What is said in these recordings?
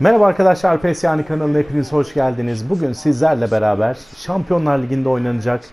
Merhaba arkadaşlar PES Yani kanalına hepiniz hoş geldiniz. Bugün sizlerle beraber Şampiyonlar Ligi'nde oynanacak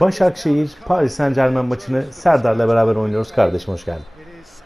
Başakşehir Paris Saint Germain maçını Serdar'la beraber oynuyoruz. Kardeşim hoş geldin.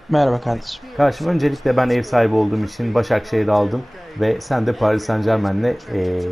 Merhaba kardeşim. Karşım öncelikle ben ev sahibi olduğum için Başakşehir'i aldım ve sen de Paris Saint Germain'le eee,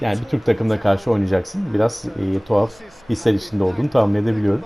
yani bir Türk takımına karşı oynayacaksın. Biraz eee, tuhaf hisler içinde olduğunu tahmin edebiliyorum.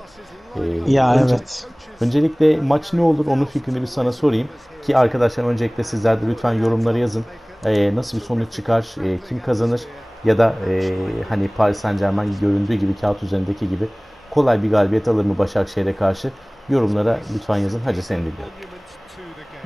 Eee, Ya önce- evet. Öncelikle maç ne olur onun fikrini bir sana sorayım. Ki arkadaşlar öncelikle sizler de lütfen yorumlara yazın. Ee, nasıl bir sonuç çıkar, ee, kim kazanır ya da ee, hani Paris Saint Germain göründüğü gibi kağıt üzerindeki gibi kolay bir galibiyet alır mı Başakşehir'e karşı? Yorumlara lütfen yazın. Hadi seni dinliyorum.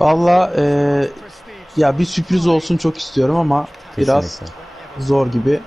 Valla e, ya bir sürpriz olsun çok istiyorum ama biraz Kesinlikle. zor gibi.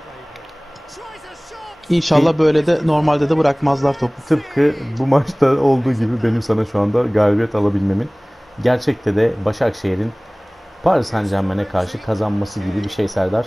İnşallah böyle de normalde de bırakmazlar topu. Tıpkı bu maçta olduğu gibi benim sana şu anda galibiyet alabilmemin gerçekte de Başakşehir'in Paris Saint Germain'e karşı kazanması gibi bir şey Serdar.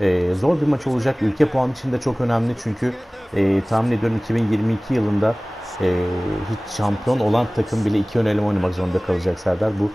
Ee, zor bir maç olacak. Ülke puanı için de çok önemli çünkü e, tahmin ediyorum 2022 yılında e, hiç şampiyon olan takım bile iki ön eleme oynamak zorunda kalacak Serdar. Bu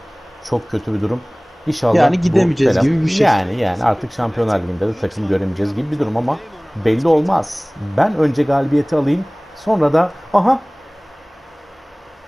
çok kötü bir durum. İnşallah Yani bu gidemeyeceğiz telaş- gibi bir şey. Yani yani artık Şampiyonlar Ligi'nde de takım göremeyeceğiz gibi bir durum ama belli olmaz. Ben önce galibiyeti alayım. Sonra da aha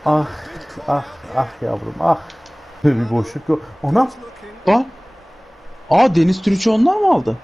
ah ah ah yavrum ah bir boşluk yok. Anam Aa, aa Deniz Türüç'ü onlar mı aldı?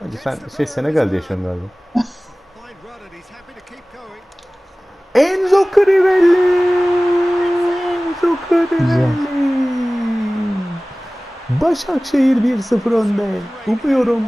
Hadi sen şey Senegal'de yaşıyorsun galiba. Enzo Crivelli! Enzo Crivelli! Başakşehir 1-0 önde. Umuyorum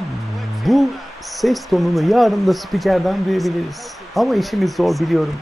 bu ses tonunu yarın da spikerden duyabiliriz. Ama işimiz zor biliyorum.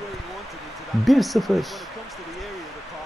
1-0.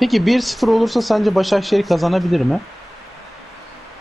Peki 1-0 olursa sence Başakşehir kazanabilir mi?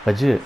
Hacı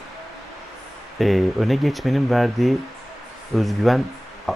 e, öne geçmenin verdiği özgüven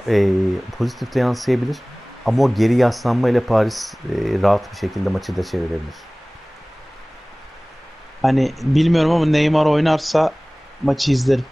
e, pozitif de yansıyabilir. Ama o geri yaslanma ile Paris e, rahat bir şekilde maçı da çevirebilir. Hani bilmiyorum ama Neymar oynarsa maçı izlerim.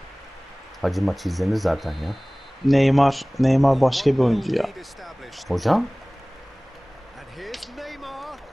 Hacı maç izlenir zaten ya. Neymar, Neymar başka bir oyuncu ya. Hocam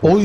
Oy!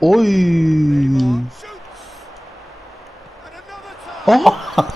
Oy! Aha!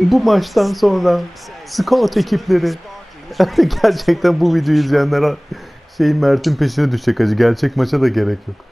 bu maçtan sonra scout ekipleri gerçekten bu videoyu izleyenler şey Mert'in peşine düşecek hacı. Gerçek maça da gerek yok.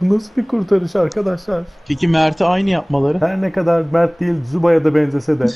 Bu nasıl bir kurtarış arkadaşlar? Peki Mert'e aynı yapmaları? Her ne kadar Mert değil Zuba'ya da benzese de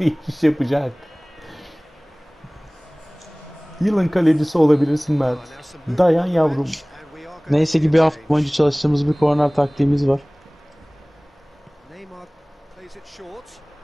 bir iş yapacak. Yılın kalecisi olabilirsin Mert. Dayan yavrum. Neyse ki bir hafta boyunca çalıştığımız bir korner taktiğimiz var.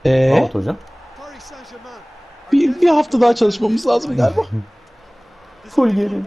Ee, Evet hocam. bir, bir hafta daha çalışmamız lazım galiba. Full geri.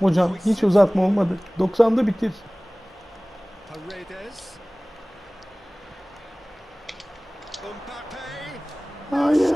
Hocam hiç uzatma olmadı. 90'da bitir. Hayır,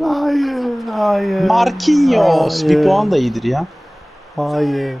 hayır, hayır. Marquinhos bir hayır, puan da iyidir ya. Hayır,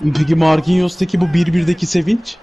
Peki Marquinhos'taki bu 1-1'deki sevinç?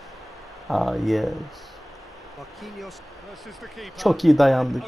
hayır. Çok iyi dayandık.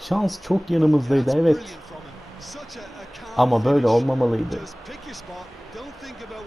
Şans çok yanımızdaydı evet. Ama böyle olmamalıydı.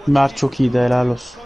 Mert çok iyiydi helal olsun.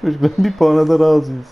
Çocuklar bir puana da razıyız.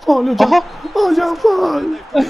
Faul hocam. Aha! Hocam faul.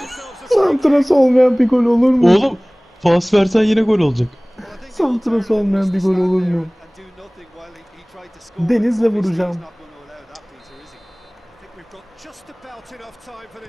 Santrası olmayan bir gol olur mu? Oğlum pas versen yine gol olacak. Santrası olmayan bir gol olur mu? Deniz'le vuracağım.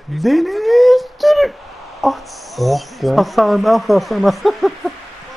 Deniz Türk. At. Oh be. Hasan ah Hasan ah.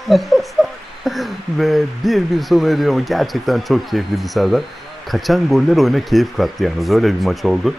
Ve bir bir sona eriyor ama gerçekten çok keyifliydi Serdar. Kaçan goller oyuna keyif kattı yalnız öyle bir maç oldu.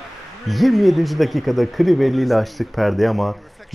27. dakikada Crivelli ile açtık perdeyi ama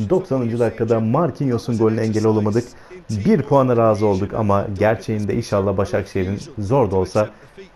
90. dakikada Marquinhos'un golüne engel olamadık. Bir puana razı olduk ama gerçeğinde inşallah Başakşehir'in zor da olsa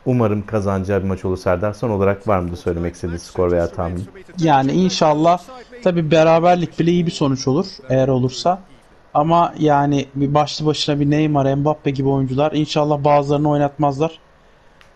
umarım kazanacağı bir maç olur Serdar. Son olarak var mı söylemek istediğin skor veya tahmin? Yani inşallah tabi beraberlik bile iyi bir sonuç olur eğer olursa. Ama yani bir başlı başına bir Neymar, Mbappe gibi oyuncular inşallah bazılarını oynatmazlar.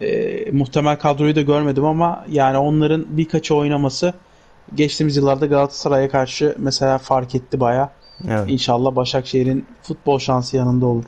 Ee, muhtemel kadroyu da görmedim ama yani onların birkaçı oynaması geçtiğimiz yıllarda Galatasaray'a karşı mesela fark etti baya. Evet. İnşallah Başakşehir'in futbol şansı yanında olur.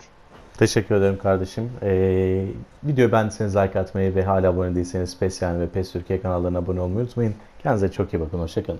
Teşekkür ederim kardeşim. Ee, videoyu beğendiyseniz like atmayı ve hala abone değilseniz PES yani ve PES Türkiye kanallarına abone olmayı unutmayın. Kendinize çok iyi bakın. Hoşçakalın.